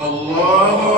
Allah